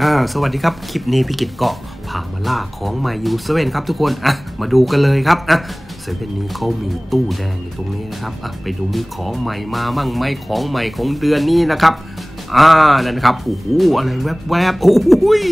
อ่าสวัสดีครับ คลิปนี้พี่กิตก็พามาล่าของใหม่อยู่เซเว่นครับทุกคนอะมาดูกันเลยครับอะเซเว่นนี้เขามีตู้แดงอยู่ตรงนี้นะครับอะไปดูมีของใหม่มามั่งไหมของใหม่ของเดือนนี้นะครับอ่านั่นนะครับโอ้โหอะไรแวบแวบๆโอ้ย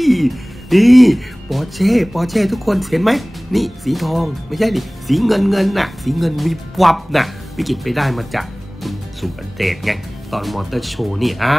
นี่ปอร์เช่ปอร์เช่ทุกคนเห็นไหมนี่สีทองไม่ใช่ดิสีเงินเงินน่ะ สีเงินวิบวับน่ะพี่กิตไปได้มาจากคุณสุอันเดชไง ตอนมอเตอร์โชว์นี่อ่า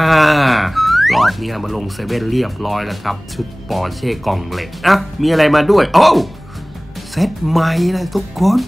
รอบนี้มาลงเซเว่นเรียบร้อยแล้วครับ ชุดปอร์เช่กล่องเหล็กอะมีอะไรมาด้วย โอ้วเซตใหม่เลยทุกคน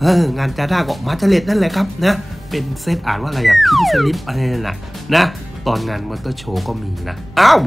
เอองานจาด้าก็มาจอเร็ตต์นั่นแหละครับนะ เป็นเซตอ่านว่าอะไรอะ Pink Slips อะไรนั่นน่ะนะ ตอนงานมอเตอร์โชว์ก็มีนะอ้าว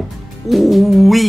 อุ้ย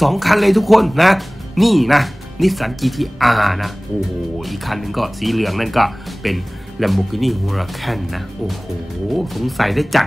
สองคันเลยทุกคนนะ นี่นะนิสสัน GTR นะ โอ้โห อีกคันหนึ่งก็สีเหลืองนั่นก็เป็น Lamborghini Huracan นะ โอ้โห สงสัยได้จัด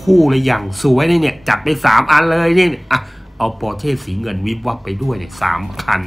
คู่เลยอย่างสวยเลยเนี่ย จัดไป3อันเลยเนี่ยอะเอาปอร์เช่สีเงินวิบวับไปด้วยเนี่ยสามคัน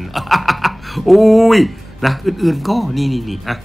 อุ้ยนะอื่นๆก็นี่นี่นี่อะ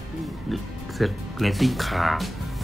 เซตเลสซิ่งคา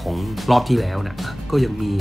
ของรอบที่แล้วนะก็ยังมี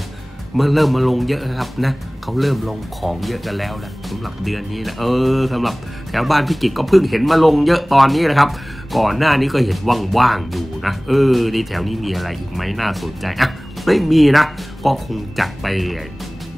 เมื่อเริ่มมาลงเยอะนะครับนะเขาเริ่มลงของเยอะกันแล้วนะสำหรับเดือนนี้นะเออสำหรับแถวบ้านพี่กิจก็เพิ่งเห็นมาลงเยอะตอนนี้นะครับ ก่อนหน้านี้ก็เห็นว่างๆอยู่นะเออในแถวนี้มีอะไรอีกไหมน่าสนใจอะ ไม่มีนะ ก็คงจัดไป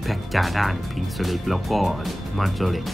แพ็กจาด้า Pink Slips แล้วก็มาจอเร็ต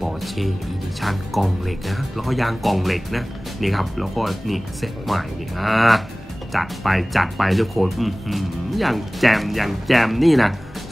ต์ปอร์เช่ edition กล่องเหล็กนะแล้วก็ยางกล่องเหล็กนะนี่ครับ แล้วก็นี่เซตใหม่นี่อ่าจัดไปจัดไปทุกคนอื้อย่างแจมอย่างแจมนี่นะ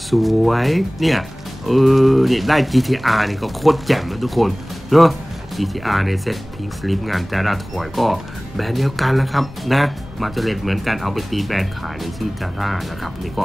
สวยเนี่ยเออเนี่ยได้ GTR นี่ก็โคตรแจ่มนะทุกคนเนาะ GTR ในเซ็ตพิงสลิปงานจาราถอยก็แบรนด์เดียวกันแล้วครับนะมาเจเลตเหมือนกันเอาไปตีแบรนด์ขายในชื่อจารานะครับนี่ก็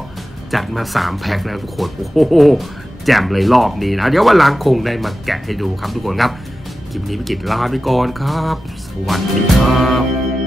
จัดมา 3 แพ็คแล้วทุกคนโอ้โหแจ่มเลยรอบนี้นะ เดี๋ยววันหลังคงได้มาแกะให้ดูครับทุกคนครับ คลิปนี้ไปกิตลาไปก่อนครับ สวัสดีครับ